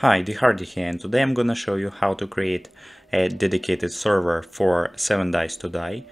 Hi, Dihardy here and today I'm gonna show you how to create a dedicated server for 7 Days to Die.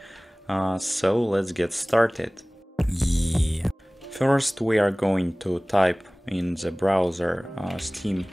Uh, so let's get started. Yeah. First we are going to type in the browser uh, Steam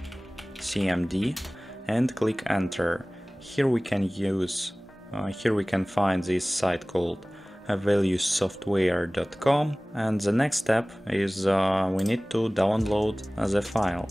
CMD and click enter. Here we can use, uh, here we can find this site called valvesoftware.com and the next step is uh, we need to download the file.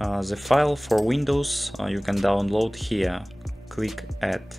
Uh, the file for Windows uh, you can download here. Click add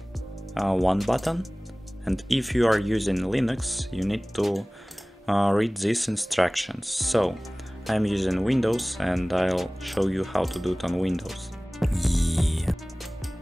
uh, one button and if you are using Linux you need to uh, read these instructions. So I'm using Windows and I'll show you how to do it on Windows. Yeah.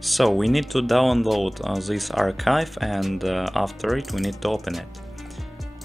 So we need to download uh, this archive and uh, after it we need to open it.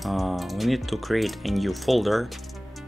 Uh, we need to create a new folder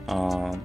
uh,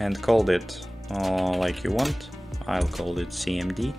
and call it uh, like you want. I'll call it CMD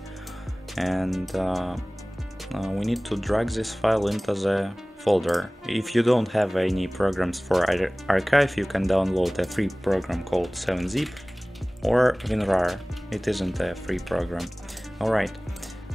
and uh, we need to drag this file into the folder. If you don't have any programs for archive you can download a free program called 7zip or WinRAR. It isn't a free program. Alright,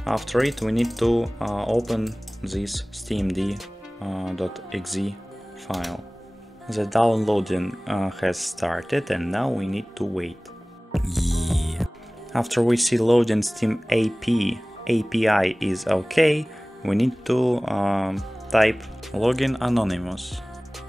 after it we need to uh, open this steamd.exe uh, file. The downloading uh, has started and now we need to wait. Yeah. After we see loading Steam AP API is okay, we need to um, type login anonymous.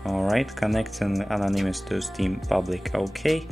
Alright, connecting anonymous to Steam public OK.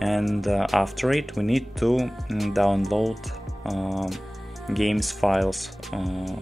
And uh, after it, we need to mm, download um, games files. Uh,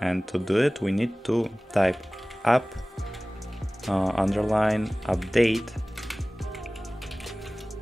and to do it, we need to type app uh, underline update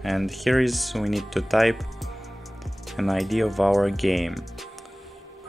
and here is we need to type an ID of our game.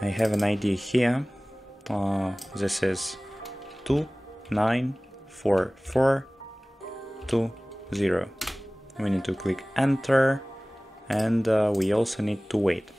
I have an ID here. Uh, this is 294420. We need to click enter and uh, we also need to wait.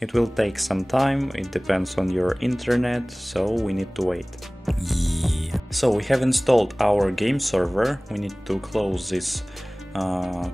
It will take some time, it depends on your internet, so we need to wait. Yeah. So we have installed our game server, we need to close this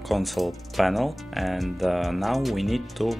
console panel and uh, now we need to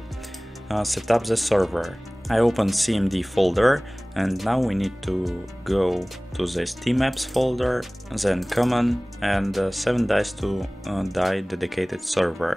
uh, set up the server. I open CMD folder and now we need to go to the Steam apps folder, then common and uh, 7 days to uh, die dedicated server.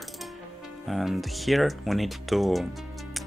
And here we need to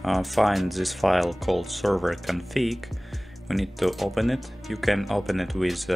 uh, find this file called server config. We need to open it. You can open it with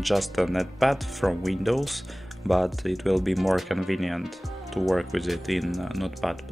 just a Notepad from Windows but it will be more convenient to work with it in uh, Notepad++.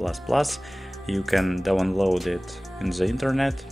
You can download it in the internet.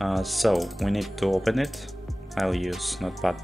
Uh, so we need to open it. I'll use Notepad++.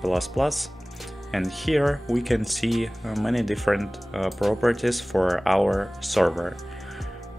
And here we can see uh, many different uh, properties for our server.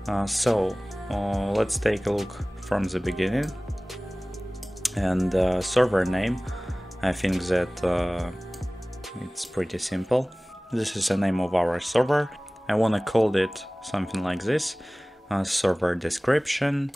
Uh, so uh, let's take a look from the beginning. And server name, I think that it's pretty simple. This is the name of our server. I wanna call it something like this. Uh, server description.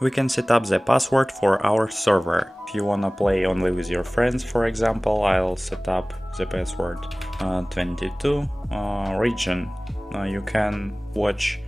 We can set up the password for our server. If you wanna play only with your friends, for example, I'll set up the password uh, 22. Uh, region. Uh, you can watch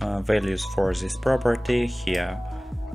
uh, values for this property here.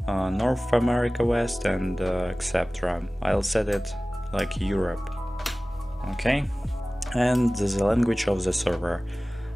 Uh, North America West and etc. I'll set it like Europe okay? And the language of the server.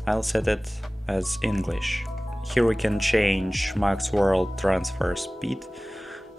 I'll set it as English. Here we can change max world transfer speed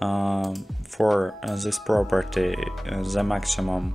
uh, for uh, this property uh, the maximum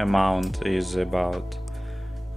amount is about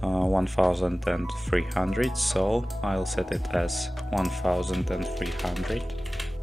uh, 1300 so I'll set it as 1300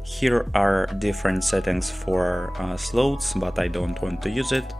here are different settings for uh, slots but I don't want to use it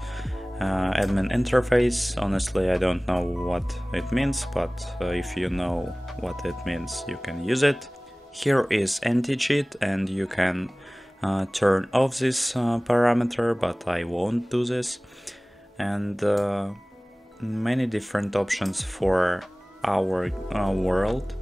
uh, admin interface. Honestly I don't know what it means but uh, if you know what it means you can use it. Here is anti-cheat and you can uh, turn off this uh, parameter but I won't do this. And uh, many different options for our uh, world.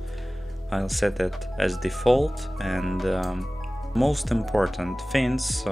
I'll set it as default and um, most important things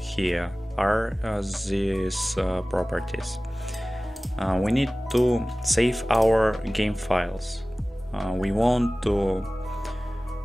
here are uh, these uh, properties. Uh, we need to save our game files. uh, we want to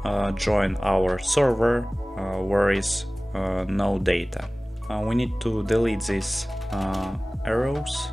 uh, join our server uh, where is uh, no data. Uh, we need to delete these uh, arrows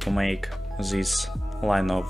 to make this line of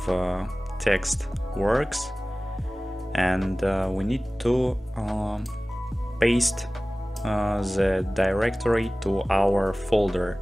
text works and we need to um, paste the directory to our folder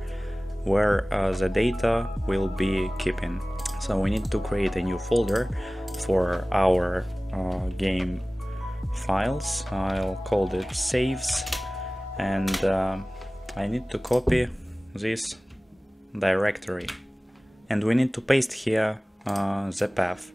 where uh, the data will be keeping. So we need to create a new folder for our uh, game files. I'll call it saves and uh, I need to copy this directory and we need to paste here uh, the path.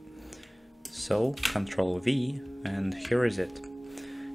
So Control V and here is it.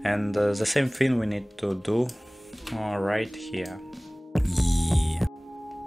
And uh, the same thing we need to do uh, right here.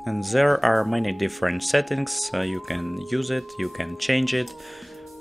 And there are many different settings uh, you can use it you can change it.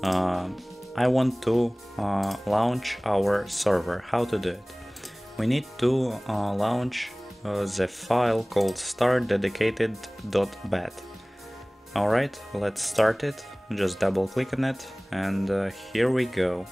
Uh, I want to uh, launch our server. How to do it? We need to uh, launch uh, the file called startdedicated.bat alright let's start it. Just double click on it and here we go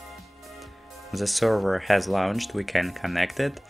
the server has launched we can connect it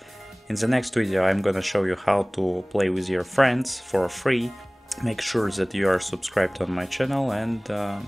in the next video I'm gonna show you how to play with your friends for free. Make sure that you are subscribed on my channel and uh,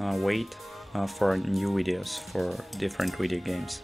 uh, wait uh, for new videos for different video games.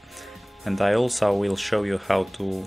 And I also will show you how to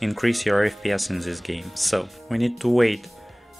increase your FPS in this game. So we need to wait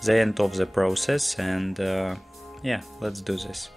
the end of the process and uh, yeah, let's do this.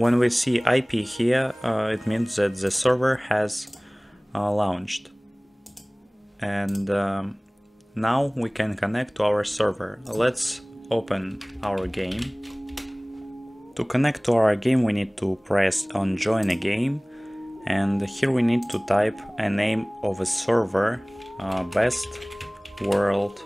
When we see IP here, uh, it means that the server has uh, launched. And um, now we can connect to our server. Let's open our game. To connect to our game we need to press on join a game. And here we need to type a name of a server uh, best world.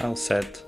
I'll set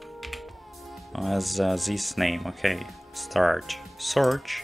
as uh, this name okay? Start search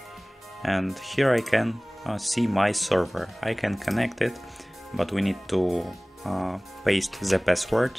and here I can uh, see my server I can connect it but we need to uh, paste the password.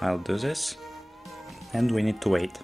I'll do this. And we need to wait.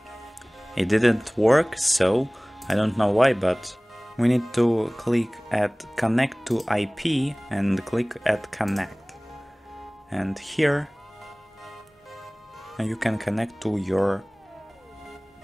It didn't work, so I don't know why, but we need to click at connect to IP and click at connect. And here you can connect to your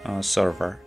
uh, server.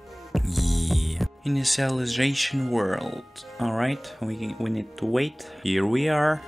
Initialization world. Alright, we, we need to wait. Here we are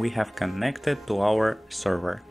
we have connected to our server.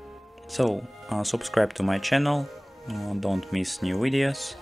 So uh, subscribe to my channel, uh, don't miss new videos,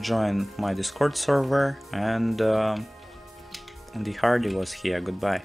join my discord server and uh, Dihardy was here, goodbye.